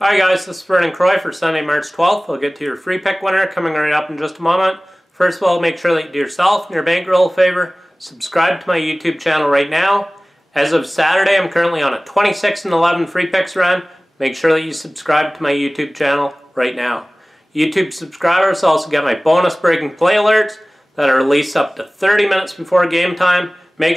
Hi guys, this is Vernon Croy for Sunday, March 12th. I'll get to your free pick winner coming right up in just a moment. First of all, make sure that you do yourself and your bankroll a favor. Subscribe to my YouTube channel right now. As of Saturday, I'm currently on a 26 and 11 free picks run. Make sure that you subscribe to my YouTube channel right now. YouTube subscribers also get my bonus breaking play alerts that are released up to 30 minutes before game time. Make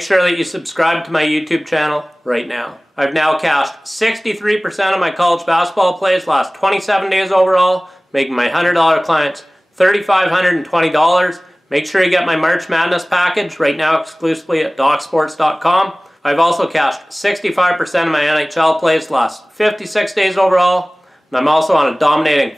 sure that you subscribe to my YouTube channel right now. I've now cashed 63% of my college basketball plays last 27 days overall, making my $100 clients $3,520. Make sure you get my March Madness package right now exclusively at DocSports.com. I've also cashed 65% of my NHL plays last 56 days overall. And I'm also on a dominating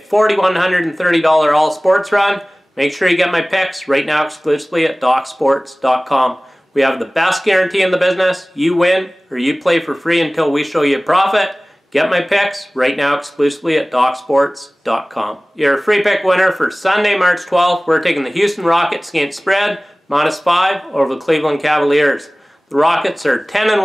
$4,130 all sports run. Make sure you get my picks right now exclusively at DocSports.com. We have the best guarantee in the business. You win or you play for free until we show you a profit. Get my picks right now exclusively at DocSports.com. Your free pick winner for Sunday, March 12th, we're taking the Houston Rockets against spread, minus 5 over the Cleveland Cavaliers. The Rockets are 10 and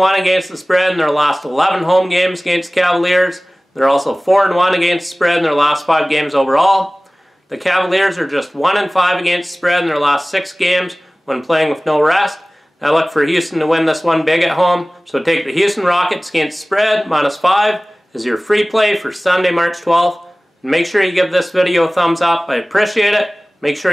1 against the spread in their last 11 home games against Cavaliers. They're also 4 and 1 against the spread in their last 5 games overall. The Cavaliers are just 1 and 5 against the spread in their last 6 games when playing with no rest. I look for Houston to win this one big at home, so take the Houston Rockets against spread, minus 5, as your free play for Sunday, March 12th. And make sure you give this video a thumbs up. I appreciate it. Make sure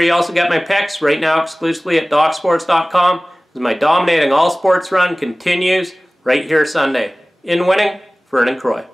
you also get my picks right now exclusively at DocSports.com as my dominating all sports run continues right here Sunday. In winning, Vernon Croy.